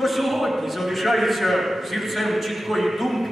до сьогодні залишається зірцем чіткої думки,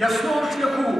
ясного шляху,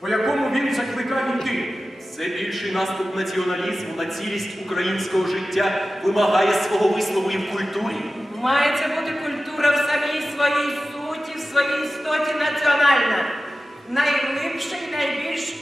по якому він закликав йти. Все більший наступ націоналізму на цілість українського життя вимагає свого вислову і в культурі. Мається бути культура в самій своїй суті, в своїй істоті національна, найглибша і найбільш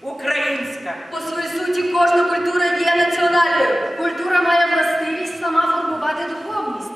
українська. По своїй суті кожна культура є національною. Культура має властивість сама формувати духовність.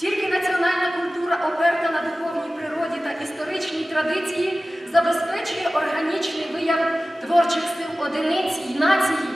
Тільки національна культура, оперта на духовній природі та історичній традиції, забезпечує органічний вияв творчих сил одиниць і нації.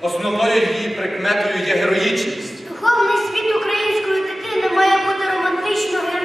Основною її прикметою є героїчність. Духовний світ української дитини має бути романтично героїчним.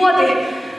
Води,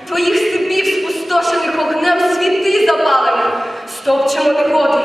твоїх степів спустошених огнем світи запалені, Стопчемо негоди.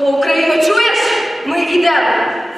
О, Україну чуєш? Ми йдемо.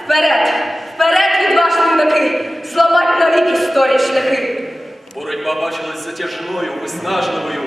Вперед, вперед, відважні юнаки, зламать навік історії шляхи. Боротьба бачилась затяжною, виснажливою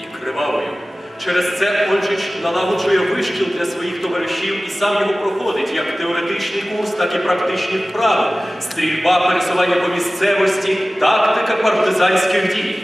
і кривавою. Через це Ольжич налагоджує вишкіл для своїх товаришів і сам його проходить як теоретичний курс, так і практичні вправи, стрільба, пересування по місцевості, тактика партизанських дій.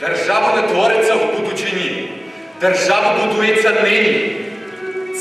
Держава не твориться в будучині. Держава будується нині.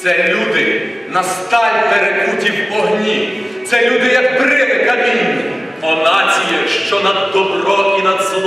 Це люди на сталь перекуті в огні. Це люди, як брили камінні. О нація, що над добро і над зло,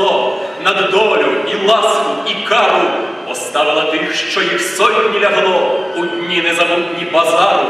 над долю і ласку, і кару поставила тих, що їх сотні лягло у дні незабутні базару.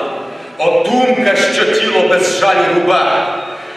О думка, що тіло без жалі губа,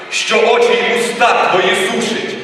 що очі й уста твої сушить.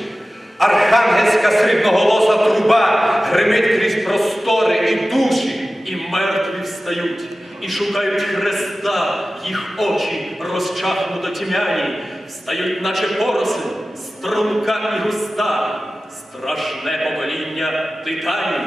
Архангельська срібноголоса труба гримить крізь простори і душі. І мертві встають, і шукають Христа, їх очі розчахнуто тьмяні, встають, наче пороси, струнка і густа, страшне покоління титанів.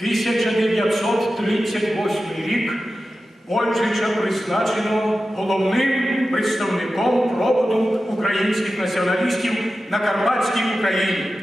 1938 рік Ольжича призначено головним представником проводу українських націоналістів на Карпатській Україні.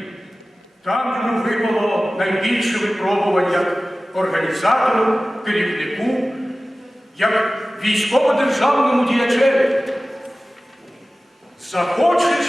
Там йому випало найбільше випробувань як організатору, керівнику, як військово-державному діячеві. Захочеш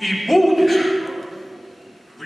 і будеш.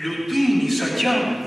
Людині затям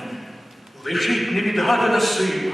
лежить невідгадана сила.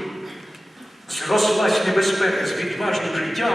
Зрослась небезпека з відважним життям,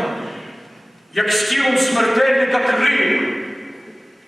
як з тілом смертельника крила.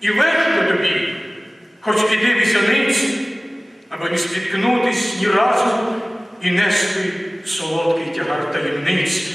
І легко тобі, хоч іди вісяниць, аби не спіткнутись ні разу і нести солодкий тягар таємниць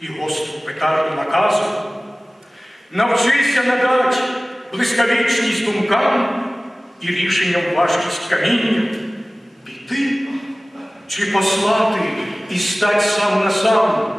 і гостру петарду наказу. Навчися надать блискавічність думкам і рішенням важкість каміння, піти чи послати і стать сам на сам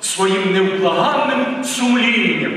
своїм невблаганним сумлінням.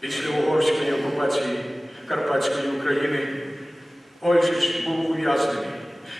Після угорської окупації Карпатської України Ольжич був ув'язнений,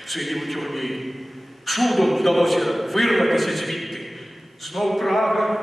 сидів у тюрмі. Чудом вдалося вирватися звідти. Знов Прага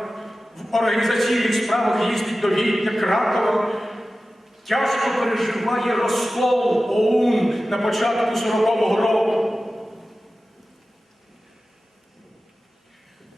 в організаційних справах їздить до Відня, Кракова. Тяжко переживає розкол ОУН на початку 40-го року.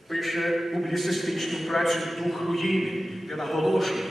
Пише публіцистичну працю Дух руїни, де наголошує,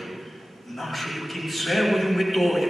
нашою кінцевою метою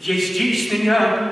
є здійснення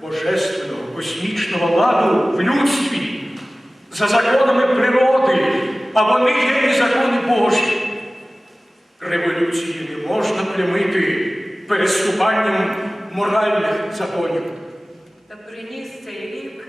божественного космічного ладу в людстві за законами природи, а вони є і закони Божі. Революції не можна плямити переступанням моральних законів. Та приніс цей рік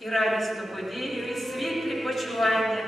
і радісну подію, і світлі почування.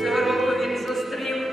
Цього року він зустрів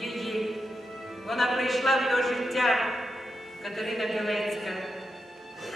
її, вона прийшла в його життя, Катерина Білецька,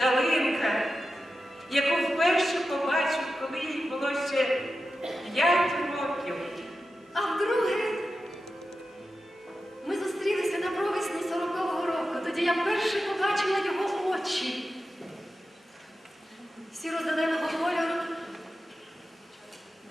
Калинка, яку вперше побачив, коли їй було ще 5 років. А вдруге, ми зустрілися на провесні 40-го року. Тоді я вперше побачила його очі. Сіро-зеленого кольору,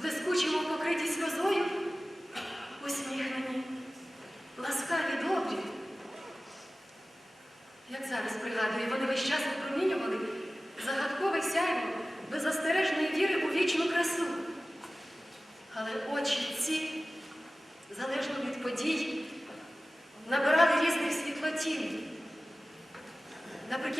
блискучі, покриті сльозою,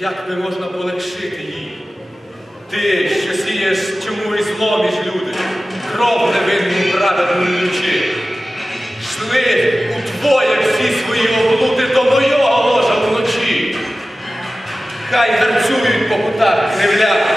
як би можна полегшити їй. Ти, що сієш чому і зло між люди, кров невинну праведну лючи. Шли удвоє всі свої облуди до мого ложа вночі. Хай гарцюють по кутах кривляки,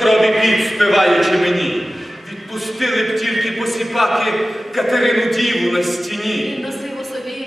крові під співаючи мені. Відпустили б тільки посіпаки Катерину Діву на стіні. Він носив у собі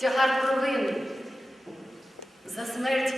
тягар провини. За смерть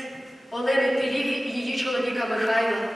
Олени Теліги і її чоловіка Михайла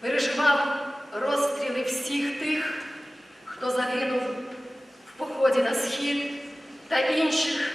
переживав розстріли всіх тих, хто загинув в поході на схід та інших,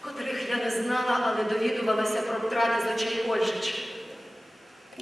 котрих я не знала, але довідувалася про втрати з очей Ольжича.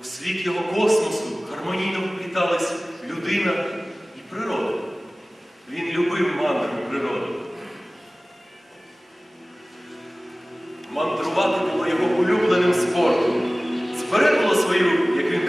У світ його космосу гармонійно вплітались людина і природа. Він любив мандру природи.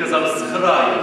Казав, зграю.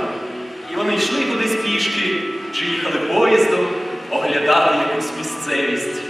І вони йшли кудись пішки чи їхали поїздом оглядати якусь місцевість.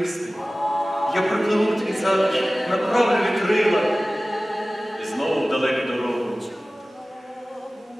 Христе, я прокляну твій затишок, направлю вітрила і знову в далеку дорогу.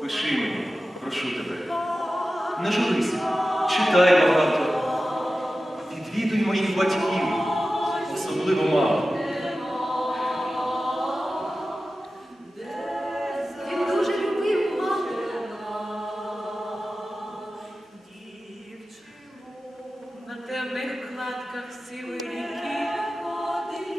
Пиши мені, прошу тебе, не журися, читай багато, відвідуй моїх батьків.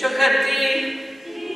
що хати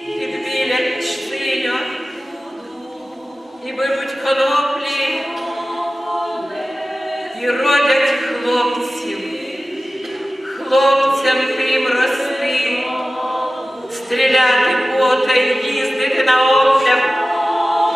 підбілять чтиня і беруть коноплі, і родять хлопців, хлопцям тим рости, стріляти пота і їздити на обляк,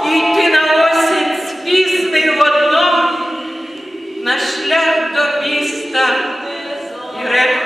і йти на осінь з піснею в одному на шлях до міста і репетиції.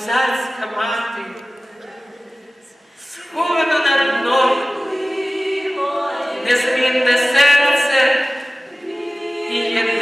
козацька мати, сховано на дно, незмінне серце і єдине.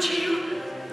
Кучею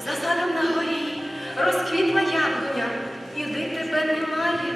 за садом на горі розквітла яблуня, іди тебе немає.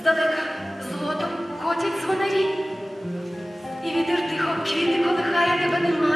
Здалека злотом котять звонарі, і вітер тихо квіти колихає тебе немає.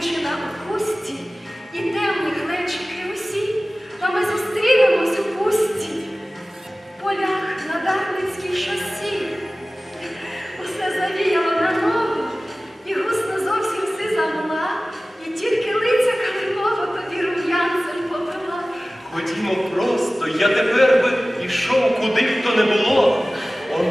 Даючи нам гості і темних вечір.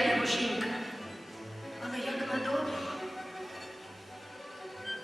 Я його жінка. Але як надовго.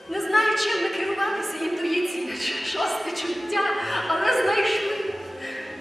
Не знаю, чим ми керувалися інтуїція шосте чуття, але знайшли.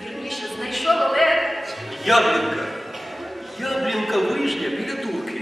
Вірніше, знайшов Олег. Яблінка. Яблінка вишня біля турки.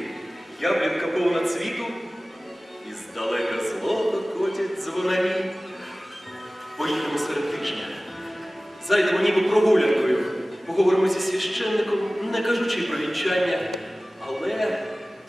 Яблінка повна цвіту, і здалека злото котять дзвонарі. Поїдемо серед тижня. Зайдемо ніби прогулянкою, поговоримо зі священником, не кажучи про вінчання. Але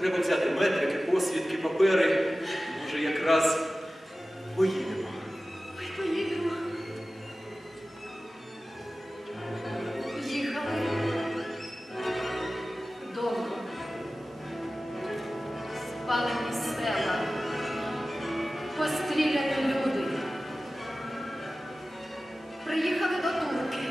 треба взяти метрики, посвідки, папери. Може, якраз поїдемо. Ой, поїдемо. Їхали довго. Спалені села, постріляні люди.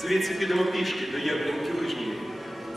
Звідси підемо пішки до Яблінки Вишньої.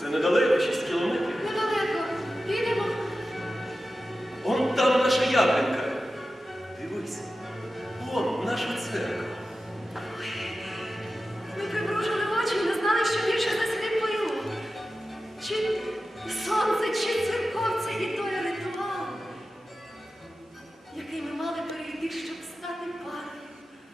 Це недалеко, 6 кілометрів. Недалеко. Підемо. Он там наша яблінка. Дивись,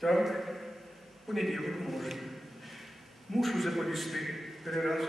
Так, понеділок можна. Мушу заповісти три рази.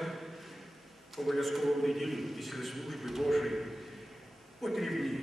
Обов'язково в неділю після служби Божої. Потрібні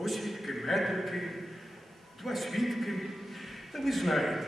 освідки, метрики, два свідки. Та ви знаєте.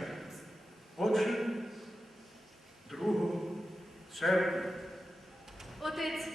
Отже, другого церкви. Отець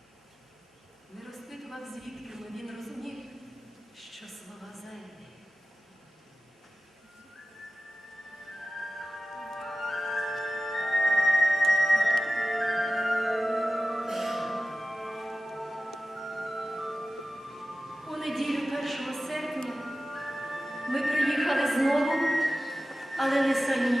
але не самі.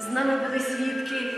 З нами були свідки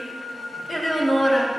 Елеонора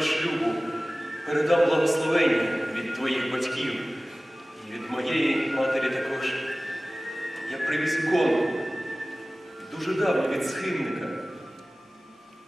нашого шлюбу, передам благословення від твоїх батьків і від моєї матері також. Я привіз ікону, дуже давно від схимника.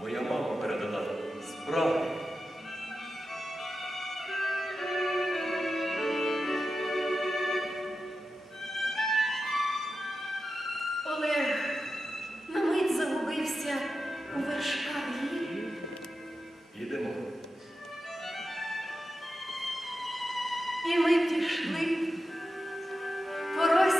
Моя мама передала з.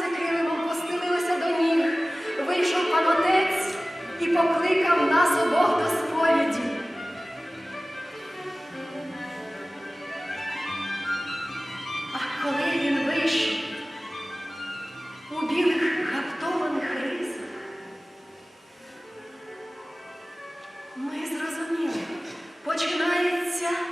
сонце килимом постелилося до ніг, вийшов панотець і покликав нас обох до сповіді.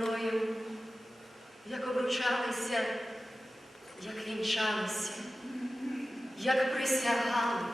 стороною, як обручалися, як вінчалися, як присягали,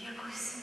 якось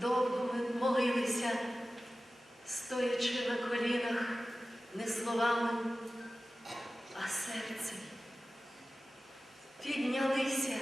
довго ми молилися, стоячи на колінах не словами, а серцем. Піднялися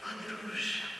подружжя.